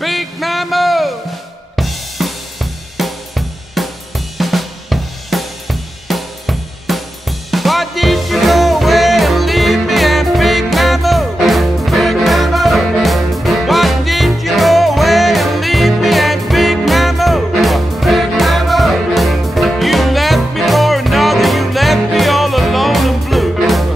Big Mama